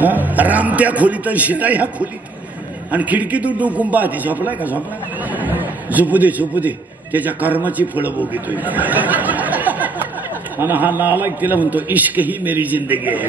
हा? राम त्या खोलीत आणि ह्या खोलीत. आणि खिडकीतून डोकून पाहते झोपलाय का? झोपलाय झोपू दे झोपू दे. त्याच्या कर्माची फळं भोगितोय. आणि हा नालायक तिला म्हणतो इश्क ही मेरी जिंदगी आहे.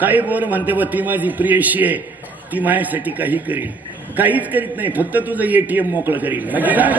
काही बोर म्हणते बा ती माझी प्रियशी आहे. ती माझ्यासाठी काही करील. काहीच करीत नाही फक्त तुझं एटीएम मोकळं करील. म्हणजे काय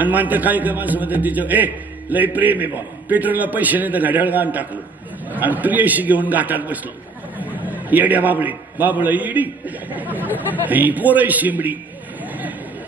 आणि म्हणते काय काय माणसं तिचं ए लय प्रेम आहे बा पेट्रोलला पैसे नाही तर घड्याळ गाण टाकलं. आणि प्रियशी घेऊन घाटात बसलो. येड्या बाबळे बाबळ इडी. ही पोर आहे शिंबडी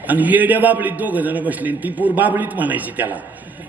आणि येड्या बाबळीत दोघ जण बसले आणि ती पोर बाबळीत म्हणायची त्याला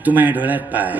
तू माझ्या डोळ्यात पाय.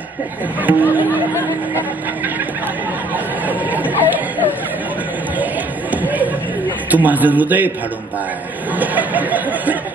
तू माझं हृदय फाडून पाय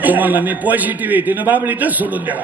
तुम्हाला मी पॉझिटिव्ह आहे तिनं बाबळीतच सोडून द्यावा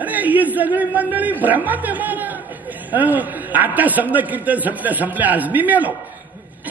अरे ही सगळी मंडळी भ्रमात आहे मला. आता समजा कीर्तन संपल्या संपल्या आज मी मेलो.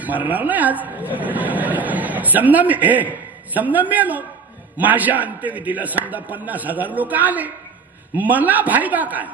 मरणार नाही आज. समजा मी हे समजा मेलो. माझ्या अंत्यविधीला समजा पन्नास हजार लोक आले. मला फायदा काय?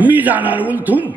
मी जाणार उलथून.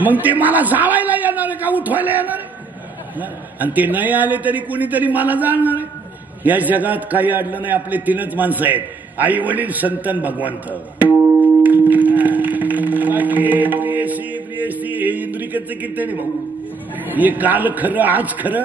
मग ते मला जाळायला येणार आहे का? उठवायला येणार आहे? आणि ते नाही आले तरी कोणीतरी मला जाणणार आहे. या जगात काही अडलं नाही. आपले तीनच माणसं आहेत. आई वडील संतन भगवंत. हे. प्रियसी प्रियसी हे कीर्तन आहे भाऊ. हे काल खरं आज खरं?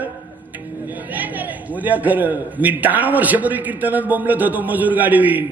उद्या खरं. मी दहा वर्षापूर्वी कीर्तनात बोंबलत होतो मजूर गाडी होईन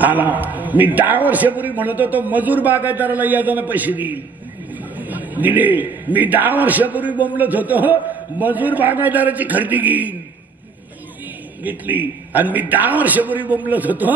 आला. मी दहा वर्षापूर्वी म्हणत होतो मजूर बागायदाराला यादाना पैसे देईल. दिले. मी दहा वर्षापूर्वी बोंबलत होतो मजूर बागायदाराची खरेदी घेईन. घेतली. आणि मी दहा वर्षापूर्वी बोंबलत होतो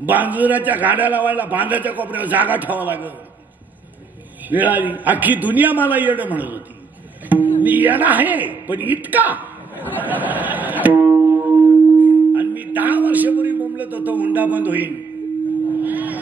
बांजुराच्या गाड्या लावायला बांधाच्या कोपऱ्यावर जागा ठेवा लागत वेळ आली. अख्खी दुनिया मला येणं म्हणत होती. मी येणं आहे पण इतका. आणि मी दहा वर्षापूर्वी बोंबलत होतो हुंडा बंद होईल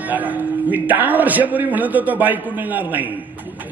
मी दहा वर्षापूर्वी म्हणत होतो बायको मिळणार नाही.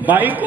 बायको?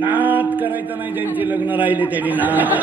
नात करायचं नाही ज्यांची लग्न राहिले त्यांनी नात.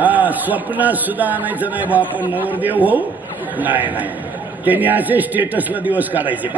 हा स्वप्नात सुद्धा आणायचं नाही बा आपण नवरदेव होऊ नाही नाही. त्यांनी असे स्टेटसला दिवस काढायचे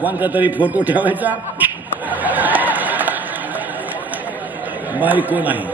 कोणता तरी फोटो ठेवायचा? बायको नाही.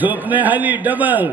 झोप नाही आली डबल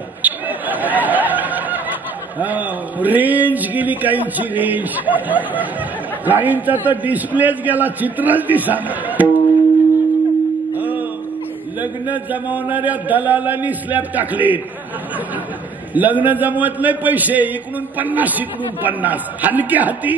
रेंज गेली काहींची रेंज काहींचा तर डिस्प्लेच गेला चित्रच दिसा लग्न जमावणाऱ्या दलालांनी स्लॅब टाकलेत. लग्न जमवत नाही पैसे इकडून पन्नास इकडून पन्नास. हलक्या हाती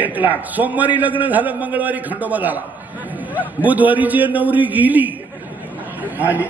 एक लाख. सोमवारी लग्न झालं मंगळवारी खंडोबा झाला. बुधवारी जी नवरी गेली आली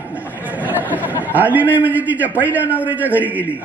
आली नाही म्हणजे तिच्या पहिल्या नवऱ्याच्या घरी गेली.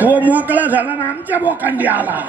तो मोकळा झाला ना आमच्या बोकांडी आला.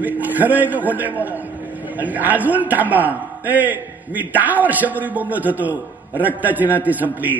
मी खरं आहे का खोटं आहे बोला. अजून थांबा. ए मी दहा वर्षापूर्वी बोंबलत होतो. रक्ताची नाती संपली.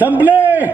संपले.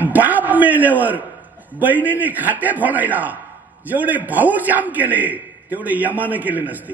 बाप मेल्यावर बहिणीने खाते फोडायला. जेवढे भाऊ जाम केले तेवढे यमानं केले नसते.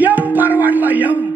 यम परवाडला यम.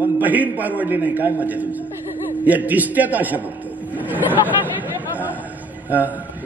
पण बहीण परवडली नाही काय मजा तुमचं? या दिसत्यात अशा बघतो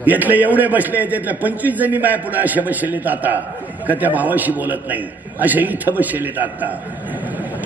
यातले एवढे बसले त्यातल्या पंचवीस जणी माया पुढे अशा बसलेत आता का त्या भावाशी बोलत नाही. अशा इथं बसलेत आता.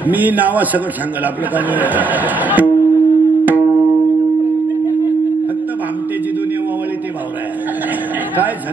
मी नावा सगळं सांगाल आपलं काय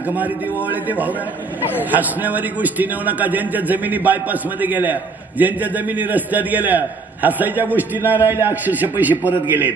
भावराय मारी ती ते भावराय हसण्यावारी गोष्टी नेऊ नका. ज्यांच्या जमिनी बायपासमध्ये गेल्या ज्यांच्या जमिनी रस्त्यात गेल्या हसायच्या गोष्टी ना राहिल्या अक्षरशः पैसे परत गेलेत.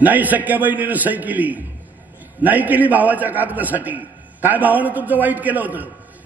नाही सख्या बहिणीनं सही केली. नाही केली भावाच्या कागदासाठी. काय भावानं तुमचं वाईट केलं होतं?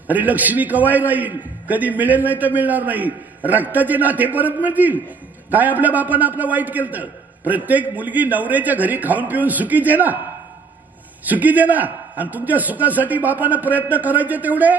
अरे लक्ष्मी कवाय राहील. कधी मिळेल नाही तर मिळणार नाही. रक्ताचे नाते परत मिळतील. काय आपल्या बापानं आपलं वाईट केलं प्रत्येक मुलगी नवऱ्याच्या घरी खाऊन पिऊन सुखी आहे ना? सुखी दे ना. आणि तुमच्या सुखासाठी बापानं प्रयत्न करायचे तेवढे?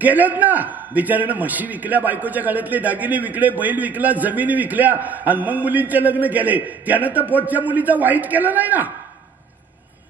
केलेत ना. बिचाऱ्यानं म्हशी विकल्या बायकोच्या गाड्यातले दागिने विकले बैल विकला जमिनी विकल्या आणि मग मुलींचे लग्न केले. त्यानं तर पोटच्या मुलीचं वाईट केलं नाही ना.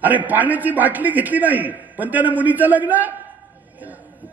अरे पाण्याची बाटली घेतली नाही पण त्यानं मुलीचं लग्न?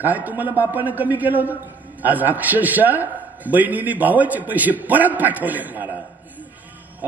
काय तुम्हाला बापानं कमी केलं होतं? आज अक्षरशः बहिणीने भावाचे पैसे परत पाठवले मला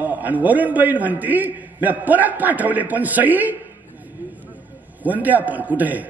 आणि वरुण बहीण म्हणती मी परत पाठवले पण सही कोणते आपण? कुठे?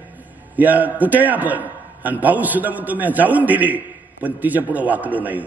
या कुठे आपण? आणि भाऊ सुद्धा म्हणतो मी जाऊन दिले पण तिच्या पुढे वाकलो नाही.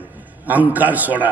अंकार सोडा.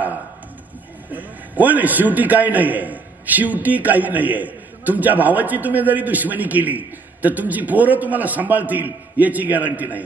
कोण? शेवटी काही नाहीये. शेवटी काही नाहीये. तुमच्या भावाची तुम्ही जरी दुश्मनी केली तर तुमची पोरं तुम्हाला सांभाळतील याची गॅरंटी नाही.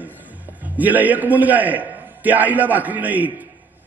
जिला एक मुलगा आहे ती आईला भाकरी नाहीत.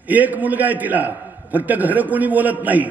एक मुलगा आहे तिला. फक्त घर कोणी बोलत नाही.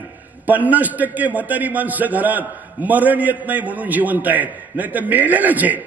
पन्नास टक्के म्हातारी माणसं घरात मरण येत नाही म्हणून जिवंत आहेत. नाही तर मेलेलेच आहेत.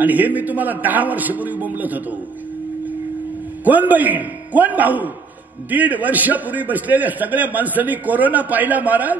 आणि हे मी तुम्हाला दहा वर्षापूर्वी बोंबलत होतो. कोण बहीण कोण भाऊ? दीड वर्षापूर्वी बसलेल्या सगळ्या माणसांनी कोरोना पाहिला महाराज.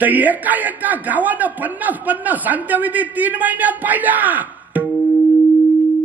तर एका एका गावानं पन्नास पन्नास अंत्यविधी तीन महिन्यात पाहिल्या.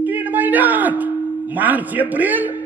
तीन महिन्यात. मार्च एप्रिल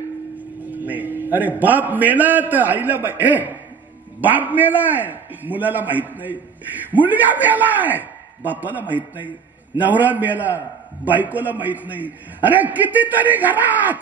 अरे बाप मेला तर आईला ए बाप मेलाय मुलाला माहीत नाही. मुलगा मेलाय बापाला माहीत नाही. नवरा मेला. बायकोला माहीत नाही. अरे कितीतरी घरात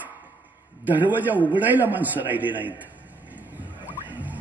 दरवाजा उघडायला माणसं राहिली नाहीत.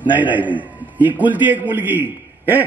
नाही राहिली. एकुलती एक मुलगी. ए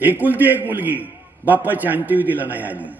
एकुलती एक मुलगी. बापाच्या अंत्यविधीला नाही आली.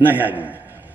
नाही आली.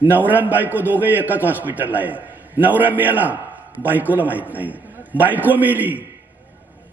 नवरा बायको दोघे एकाच हॉस्पिटलला आहे. नवरा मेला. बायकोला माहीत नाही बायको मेली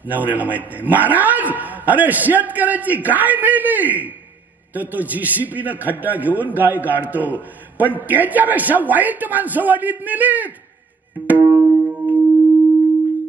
नवऱ्याला माहीत नाही. महाराज अरे शेतकऱ्याची गाय मेली. तर तो जीसीपीनं खड्डा घेऊन गाय गाडतो. पण त्याच्यापेक्षा वाईट माणसं वाढीत नेलीत.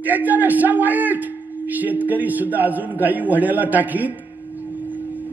त्याच्यापेक्षा वाईट. शेतकरी सुद्धा अजून गायी वड्याला टाकीत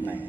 नाही.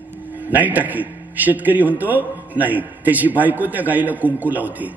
नाही टाकीत. शेतकरी म्हणतो नाही त्याची बायको त्या गायीला कुंकू लावते.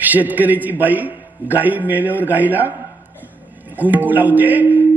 शेतकऱ्याची बाई गाई मेल्यावर गाईला कुंकू लावते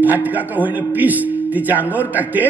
फाटका का होईना पीस तिच्या अंगावर टाकते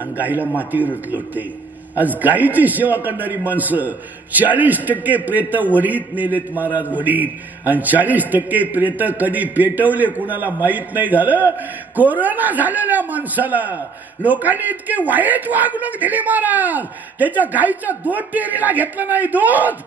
आणि गाईला मातीवर लोटते. आज गायीची सेवा करणारी माणसं चाळीस टक्के प्रेत वडीत नेलेत महाराज वडीत. आणि चाळीस टक्के प्रेत कधी पेटवले कुणाला माहीत नाही झालं? कोरोना झालेल्या माणसाला. लोकांनी इतके वाईट वागणूक दिली महाराज. त्याच्या गायीचा दूध डेअरीला घेतलं नाही दूध.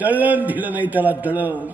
दळण दिलं नाही त्याला दळण.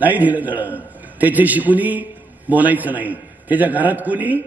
नाही दिलं दळण. त्याच्याशी कुणी बोलायचं नाही. त्याच्या घरात कुणी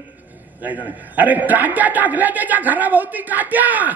जायचं नाही. अरे काट्या टाकल्या त्याच्या घराभोवती काट्या!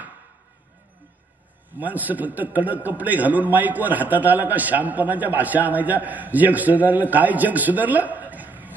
माणसं फक्त कडक कपडे घालून माईकवर हातात आला का शानपणाच्या भाषा आणायच्या. जग सुधारलं. काय जग सुधारलं?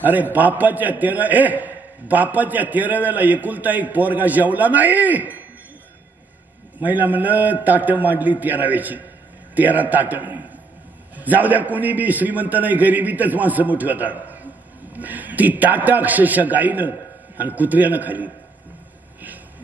अरे बापाच्या तेरा ए बापाच्या तेराव्याला एकुलता एक पोरगा जेवला नाही. महिला म्हणलं ताट मांडली तेराव्याची. तेरा ताट जाऊ द्या कोणी बी श्रीमंत नाही गरिबीतच माणसं मोठी होतात. ती ताटा अक्षरशः गायीनं आणि कुत्र्यानं खाली.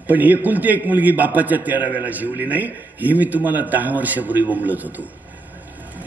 पण एकुलती एक मुलगी बापाच्या तेराव्याला शिवली नाही. हे मी तुम्हाला दहा वर्षापूर्वी बोंबलत होतो.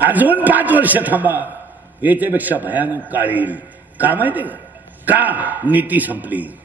अजून पाच वर्ष थांबा. याच्यापेक्षा भयानक काळ येईल. का माहितीये का? का? नीती संपली.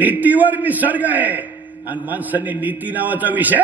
नीतीवर निसर्ग आहे. आणि माणसाने नीती नावाचा विषय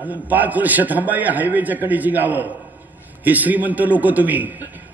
अजून पाच वर्ष थांबा या हायवेच्या कडेची गावं. हे श्रीमंत लोक तुम्ही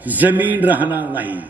जमीन राहणार नाही.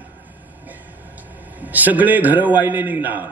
सगळे घर वाहिले निघणार.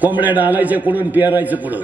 कोंबड्या डालायच्या कुठून पेरायचं पुढं.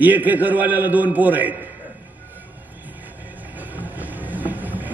एक एकरवाल्याला दोन पोर आहेत.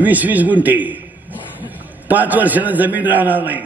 वीस वीस गुंठे. पाच वर्षानं जमीन राहणार नाही.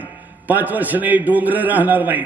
पाच वर्षाने डोंगर राहणार नाही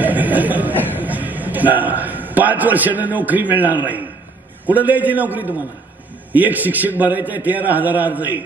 ना पाच वर्षानं नोकरी मिळणार नाही. कुठं द्यायची नोकरी तुम्हाला? एक शिक्षक भरायचा आहे तेरा हजार अर्ज आहे.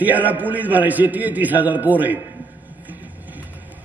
तेरा पोलीस भरायचे ते तीस हजार पोर आहेत.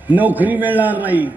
नोकरी मिळणार नाही.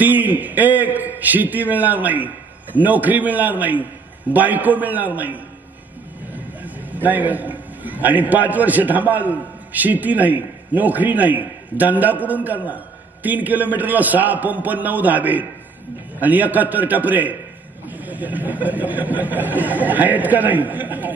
तीन एक शेती मिळणार नाही. नोकरी मिळणार नाही. बायको मिळणार नाही. नाही आणि पाच वर्ष थांबाल शेती नाही नोकरी नाही. धंदा कुठून करणार? तीन किलोमीटरला सहा पंप नऊ धाबे आणि एकाहत्तर टपरे. आहेत का नाही?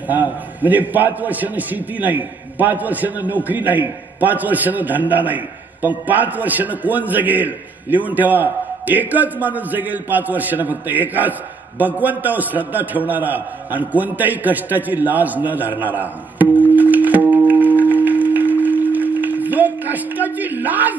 हा. म्हणजे पाच वर्षानं शेती नाही पाच वर्षानं नोकरी नाही पाच वर्षानं धंदा नाही. पण पाच वर्षानं कोण जगेल? लिहून ठेवा. एकच माणूस जगेल पाच वर्षानं फक्त. एकाच भगवंतावर श्रद्धा ठेवणारा आणि कोणत्याही कष्टाची लाज न धरणारा.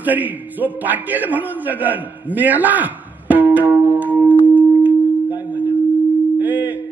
तरी जो पाटील म्हणून जगन मेला. काय म्हणजे? ए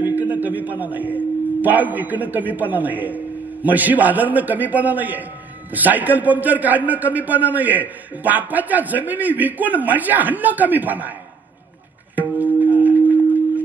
विकणं कमीपणा नाहीये. पाव विकणं कमीपणा नाहीये. म्हशी भादरणं कमीपणा नाहीये. सायकल पंक्चर काढणं कमीपणा नाहीये. बापाच्या जमिनी विकून मजा हाणणं कमीपणा आहे.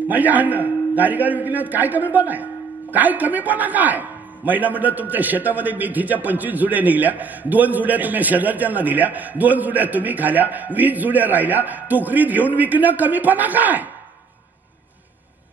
म्हणजे हाणणं गारीगार विकण्यात काय कमीपणा आहे? काय कमीपणा काय? महिला म्हटलं तुमच्या शेतामध्ये मेथीच्या पंचवीस जुड्या निघल्या. दोन जुड्या तुम्ही शेजारच्यांना दिल्या. दोन जुड्या तुम्ही खाल्या. वीस जुड्या राहिल्या. टोकरीत घेऊन विकणं कमीपणा काय?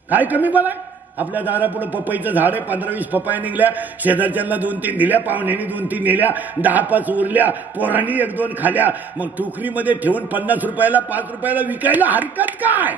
काय कमीपणा आहे? आपल्या दारापुढे पपईचं झाड आहे. पंधरा वीस पपाया निघल्या. शेजारच्यांना दोन तीन दिल्या. पाहुण्यांनी दोन तीन नेल्या. दहा पाच उरल्या. पोरांनी एक दोन खाल्या. मग टोकरीमध्ये ठेवून पन्नास रुपयाला पाच रुपयाला विकायला हरकत काय?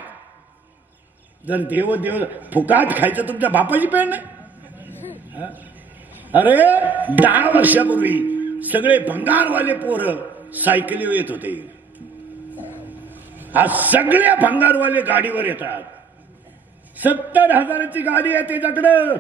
जर देव देव फुकाट खायचं तुमच्या बापाची पेन नाही. अरे दहा वर्षापूर्वी सगळे भंगारवाले पोरं सायकलीवर येत होते. आज सगळ्या भंगारवाले गाडीवर येतात. सत्तर हजाराची गाडी आहे त्याच्याकडं.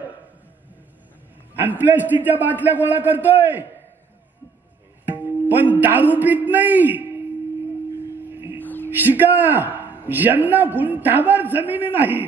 आणि प्लॅस्टिकच्या बाटल्या गोळा करतोय. पण दारू पित नाही. शिका ज्यांना गुंठावर जमिनी नाही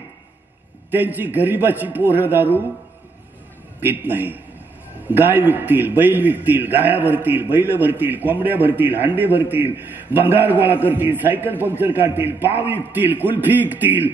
त्यांची गरिबाची पोरं दारू पित नाही. गाय विकतील बैल विकतील गाया भरतील बैल भरतील कोंबड्या भरतील हंडी भरतील भंगार गोळा करतील सायकल पंक्चर काढतील पाव विकतील कुल्फी विकतील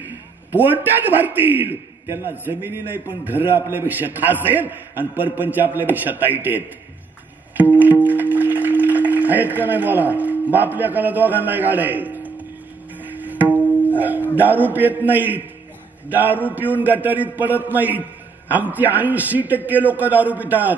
पोट्यात भरतील. त्यांना जमिनी नाही पण घर आपल्यापेक्षा खास आहेत आणि परपंच आपल्यापेक्षा ताईट आहेत. आहेत का नाही मला? बापल्या कला दोघांना गाड्या आहेत दारू पेत नाहीत. दारू पिऊन गटारीत पडत नाहीत. आमची ऐंशी टक्के लोक दारू पितात.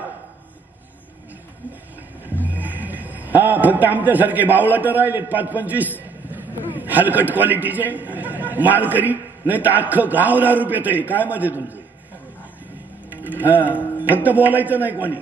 हा फक्त आमच्यासारखे बावळाट राहिलेत पाच पंचवीस. हलकट क्वालिटीचे. मालकरी नाही तर अख्खं गाव दारू पित आहे. काय माझे तुमचे? हा फक्त बोलायचं नाही कोणी.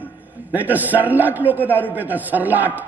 नाही तर सरलाट लोक दारू पितात सरलाट.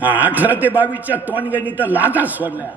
हा अठरा ते बावीसच्या तोंडग्यांनी तर लाजाच सोडल्या.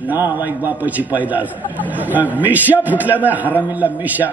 ना वाईक बापाची पैदास. मिशा फुटल्या नाही हरामीला मिशा.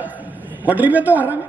क्वाटरी मिळतो हरामी?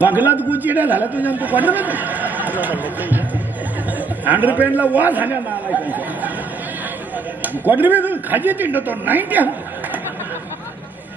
पगलात गुचिड्या झाल्या तुझ्या तू क्वाटरी मिळतो अंडरपॅन्टला वा झाल्या ना क्वाटरी मिळतो खाजी तिंड तो नाईन्टी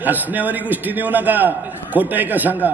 हसण्यावरी गोष्टी नेऊ नका. खोट आहे का सांगा?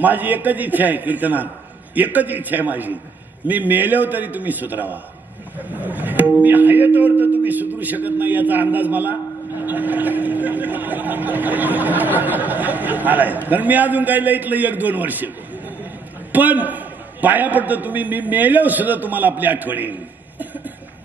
माझी एकच इच्छा आहे कीर्तनात एकच इच्छा आहे माझी. मी मेल्यावर तरी तुम्ही सुधरावा. मी हयतवर तर तुम्ही सुधरू शकत नाही याचा अंदाज मला. आलाय कारण मी अजून काही लईतलं एक दोन वर्ष. पण पाया पडतो तुम्ही मी मेल्यावर सुद्धा तुम्हाला आपली आठवण येईल.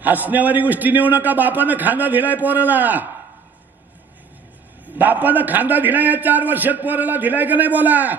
हसण्यावारी गोष्टी नेऊ नका बापानं खांदा दिलाय पोराला. बापानं खांदा दिलाय या चार वर्षात पोराला दिलाय का नाही बोला?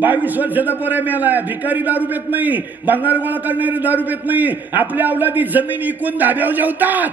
बावीस वर्षाचा पोरा मिळालाय भिकारी दारू पेत नाही भंगार गोळा करणारे दारू पेत नाही आपल्या अवलादी जमीन इकून धाब्यावर जेवतात.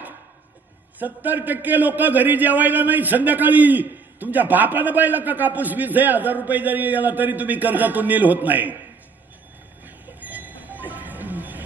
सत्तर टक्के लोक घरी जेवायला नाही संध्याकाळी. तुमच्या बापानं पाहिलं का कापूस वीस हे हजार रुपये जरी गेला तरी तुम्ही कर्जातून नील होत नाही.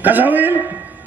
कसा होईल?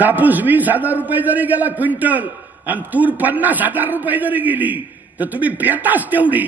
कापूस वीस हजार रुपये जरी गेला क्विंटल आणि तूर पन्नास हजार रुपये जरी गेली तर तुम्ही पेताच तेवढी.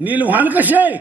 नील व्हाल कसे आहे?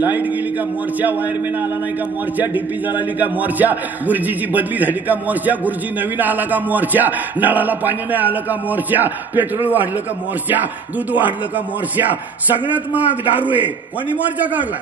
लाइट गेली का मोर्चा वायरमॅन आला नाही का मोर्चा डीपी जळाली का मोर्चा गुरुजीची बदली झाली का मोर्चा गुरुजी नवीन आला का मोर्चा नळाला पाणी नाही आलं का मोर्चा पेट्रोल वाढलं का मोर्चा दूध वाढलं का मोर्चा सगळ्यात महाग दारू आहे. कोणी मोर्चा काढला?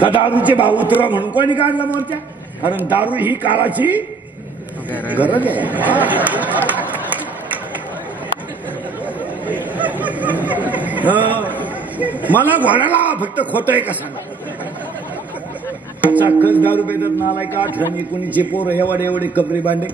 का दारूचे भाव उतरा म्हणून कोणी काढला मोर्चा? कारण दारू ही काळाची गरज आहे हं. मला घोड्याला फक्त खोट आहे का सांगा? चाकच दारू पेतात नालाय का? आठवणी कुणीचे पोर एवढे एवढे कपडे बांधे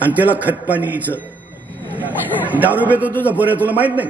आणि त्याला खतपाणी हिचं दारू पेतो तुझा पोर तुला माहीत नाही?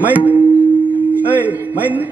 माहीत नाही? माहीत नाही?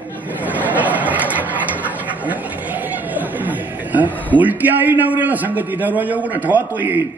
उलटी आई नवऱ्याला सांगते दरवाजा उघडा ठेवा तो येईल.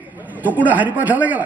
तो कुठं हरिपाठाला गेला?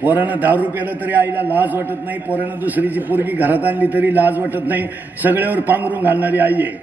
पोरानं दारू केलं तरी आईला लाज वाटत नाही पोरानं दुसरीची पोरगी घरात आणली तरी लाज वाटत नाही सगळ्यावर पांघरून घालणारी आई आहे.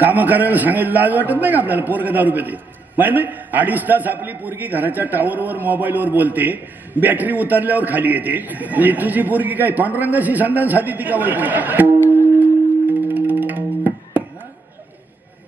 कामं करायला सांगायला लाज वाटत नाही का आपल्याला पोरग दारू पेते माहिती नाही? अडीच तास आपली पोरगी घराच्या टावरवर मोबाईलवर बोलते बॅटरी उतरल्यावर खाली येते. म्हणजे तुझी पोरगी काय पांडुरंगाशी संधान साधी ती का वाईट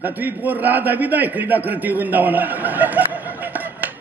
तुझी पोर रात हवीत आहे क्रीडा करते वृंदावना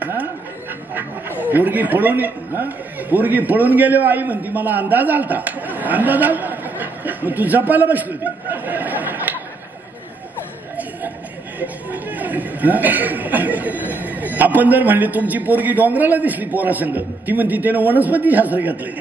हा? पोरगी पळून हा? पोरगी पळून गेले हो, आई म्हणती मला अंदाज आलता. अंदाज आलता मग तू जपायला बसली होती. आपण जर म्हणले तुमची पोरगी डोंगराला दिसली पोरा संघ ती म्हणती त्यानं वनस्पती शास्त्र घेतलंय.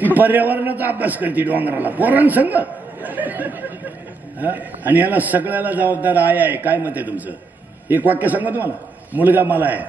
ती पर्यावरणाचा अभ्यास करते डोंगराला पोरांसंग हा? आणि याला सगळ्याला जबाबदार आय आहे. काय मत आहे तुमचं? एक वाक्य सांगा तुम्हाला? मुलगा मला आहे.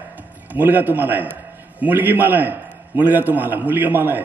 मुलगा तुम्हाला आहे. मुलगी मला आहे. मुलगा तुम्हाला. मुलगा मला आहे.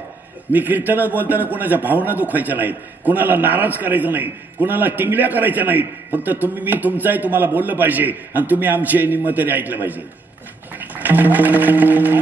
मी कीर्तनात बोलताना कोणाच्या भावना दुखायच्या नाहीत. कुणाला नाराज करायचं नाही. कुणाला टिंगल्या करायच्या नाहीत. फक्त तुम्ही मी तुमचं आहे तुम्हाला बोललं पाहिजे आणि तुम्ही आमची निम्म तरी ऐकलं पाहिजे.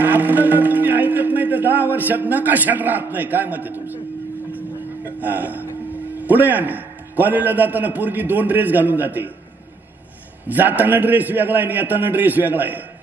आपलं जर तुम्ही ऐकत नाही तर दहा वर्षात नकाशात राहत नाही. काय मत आहे तुमचं? हा. कुठे आम्ही? कॉलेजला जाताना पोरगी दोन ड्रेस घालून जाते. जाताना ड्रेस वेगळा आहे आणि येताना ड्रेस वेगळा आहे.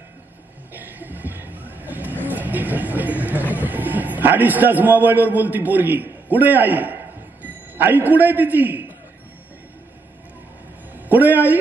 अडीच तास मोबाईलवर बोलती पोरगी. कुठे आई? आई कुठे आहे तिची? कुठे आई?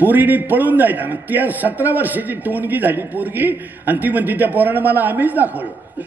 पोरीने पळून जायचा. मग त्या सतरा वर्षाची टोणगी झाली पोरगी आणि ती म्हणते त्या पोरानं मला आम्हीच दाखवलं.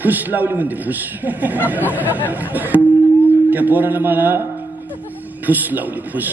फुस लावली म्हणते फुस. त्या पोरानं मला फुस लावली फुस.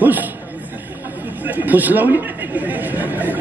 फुस. फुसलावली?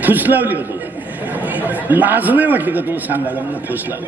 फुसलावली का तुला? लाज नाही वाटली का तुला सांगायला? मला फुसलावली.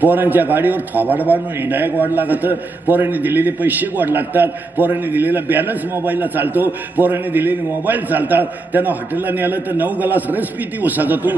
पोरांच्या गाडीवर थोबाड बांधून हिंडायक वाढ लागत. पोरांनी दिलेले पैसे वाढ लागतात. पोरांनी दिलेला बॅलन्स मोबाईलला चालतो. पोरांनी दिलेले मोबाईल चालतात. त्यांना हॉटेलला नेलं तर नऊ गलास रस पिती उसाचा तू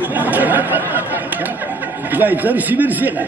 काय जर शिबिरशी काय?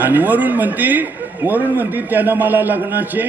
आणि वरून म्हणती वरून म्हणती त्यानं मला लग्नाचे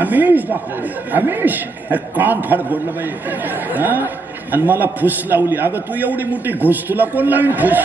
आमिष दाखवले आमिष. कान फाड फोडलं पाहिजे हा? आणि मला फुस लावली. अगं तू एवढी मोठी घुस तुला कोण लावीन फुस?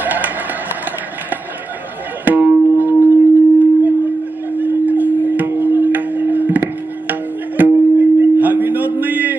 हा विनोद नाहीये.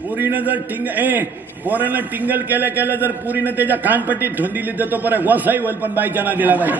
पुरीनं जर टिंग ए पोरानं टिंगल केल्या केल्या जर पुरीनं त्याच्या कानपट्टीत ठेवून दिली तर तो परत वसाई होईल पण बाईच्या ना दिला पाहिजे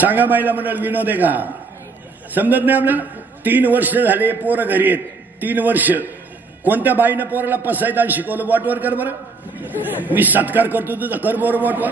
सांगा बाईला मंडळ विनोद आहे का? समजत नाही आपल्याला? तीन वर्ष झाले पोरं घरी आहेत. तीन वर्ष. कोणत्या बाईनं पोराला पसायदान शिकवलं? बॉटवर कर बरं. मी सत्कार करतो तुझा. कर बरं बॉटवर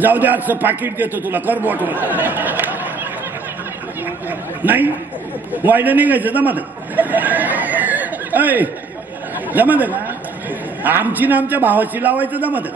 जाऊ दे आजचं पाकिट देतो तुला. कर बॉटवर नाही? वायदा निघायचं जमत अय जमत का? आमची ना आमच्या भावाची लावायचं जमत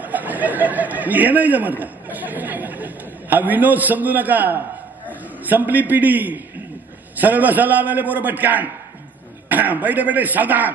हे नाही जमत का? हा विनोद समजू नका. संपली पिढी. सर्व बसायला आणाले बरोबर पटकान. बैठे बैठे सावधान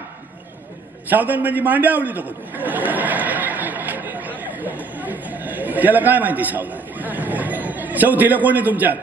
सावधान म्हणजे मांड्या आवली तो त्याला काय माहिती सावधान चौथीला कोण आहे तुमच्यात?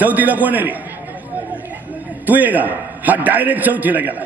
चौथीला कोण आहे रे? तू ये का? हा डायरेक्ट चौथीला गेला.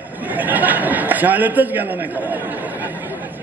शाळेतच गेला नाही का?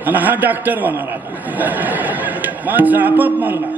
आणि हा डॉक्टर होणार आता. माणसं आपाप मारला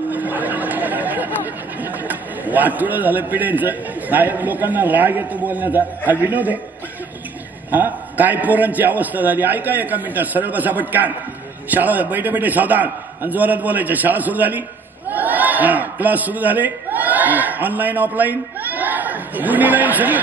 वाटुळं झालं पिढ्यांचं. साहेब लोकांना राग येतो बोलण्याचा. हा विनोद आहे. हा? काय पोरांची अवस्था झाली? ऐका एका मिनिटात. सरळ बसा पटकान. शाळा बैठे बैठे सावधान. आणि जोरात बोलायचं. शाळा सुरू झाली? हा क्लास सुरू झाले? ऑनलाईन ऑफलाईन दोन्ही लाईन सगळं?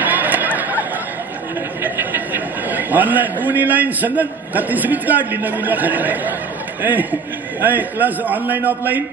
ऑनलाईन दोन्ही लाईन सगळं? का तिसरीच काढली नवीन एखाद्या क्लास ऑनलाईन ऑफलाईन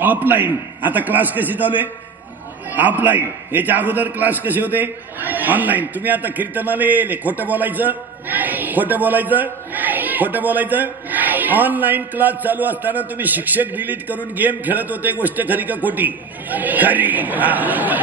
ऑफलाईन आता क्लास कशी चालू आहे? ऑफलाईन याच्या अगोदर क्लास कसे होते? ऑनलाईन तुम्ही आता कीर्तनाला येले. खोटं बोलायचं? खोटं बोलायचं? खोटं बोलायचं? ऑनलाईन क्लास चालू असताना तुम्ही शिक्षक डिलीट करून गेम खेळत होते गोष्ट खरी का खोटी? खरी.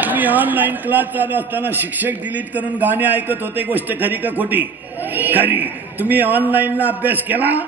तुम्ही ऑनलाईन क्लास चालू असताना शिक्षक डिलीट करून गाणे ऐकत होते गोष्ट खरी का खोटी? खरी. तुम्ही ऑनलाईनला अभ्यास केला?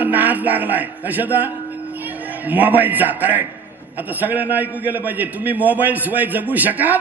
ए नाद लागलाय. कशाचा? मोबाईलचा करेक्ट आता सगळ्यांना ऐकू गेलं पाहिजे. तुम्ही मोबाईल शिवाय जगू शकाल?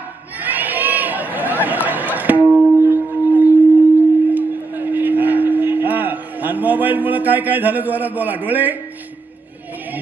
हा. आणि मोबाईल मुळे काय काय झालं जोरात बोला. डोळे?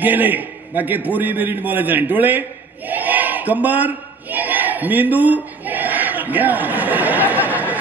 गेले. बाकी पोरी बिरीट बोलायचं नाही. डोळे? कंबर? मेंदू? घ्या.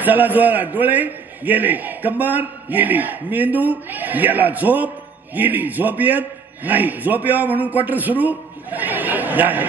चला जोरात. डोळे? गेले. कंबर? गेली. मेंदू? गेला. झोप? गेली झोप येत? नाही झोप यावा म्हणून क्वार्टर सुरू? झाले.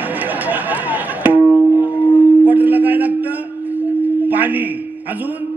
क्वार्टरला काय लागतं? पाणी. अजून?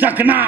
चकना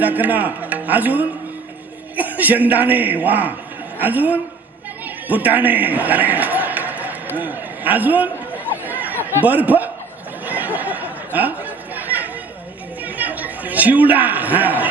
चकना अजून? शेंगदाणे. वा. अजून? फुटाणे. अजून? बर्फ? हा? शिवडा हा.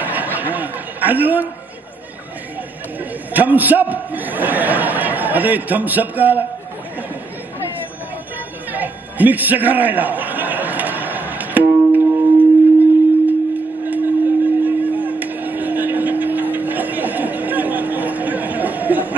अजून? थम्सअप अरे थम्सअप का आला? मिक्स करायला.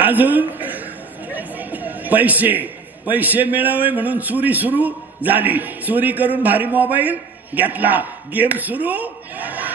अजून? पैसे. पैसे मिळावे म्हणून चोरी सुरू झाली. चोरी करून भारी मोबाईल घेतला. गेम सुरू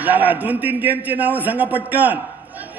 झाला दोन तीन गेमचे नाव सांगा पटकन.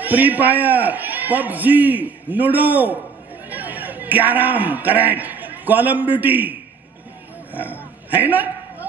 Free fire PUBG ludo carrom correct column beauty है ना?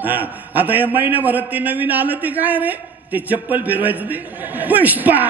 हा. आता या महिन्याभरात ते नवीन आलं ते काय रे? ते चप्पल फिरवायचं ते? पुष्पा!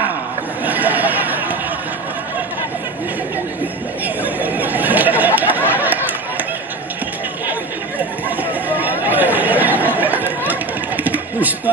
पुष्पा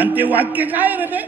आणि ते वाक्य काय रे ते?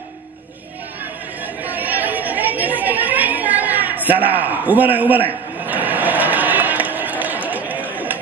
चला उभं राह उभं राह.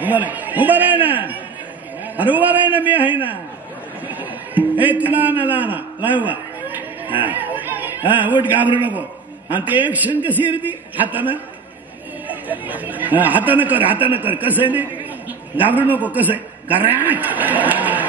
उभं राह. उभं राह ना. अरे उभं राह ना मी आहे ना. हे तुला आणा लाना लाय उभा हा. हा उठ घाबरू नको. आणि ते एक्शन कशी आहे ती? हातानं? हा हातानं कर हातानं कर. कसं आहे ते? घाबरू नको कसं आहे? करा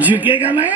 झुकेगा नाही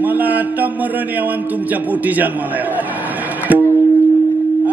मला आता मरण यावं तुमच्या पोटी जन्माला यावं.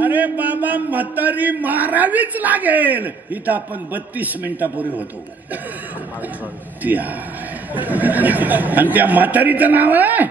अरे बाबा म्हातारी मारावीच लागेल. इथं आपण बत्तीस मिनिटापूर्वी होतो. आणि त्या म्हातारीचं नाव आहे?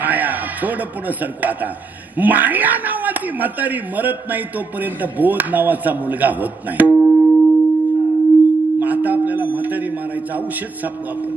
माया. थोडं पुढं सरकू आता. माया नावाची म्हातारी मरत नाही तोपर्यंत बोध नावाचा मुलगा होत नाही. मग आता आपल्याला म्हातारी मारायचं औषध सापडू आपण.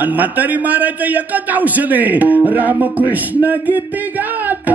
आणि म्हातारी मारायचं एकच औषध आहे. रामकृष्ण गीती गात.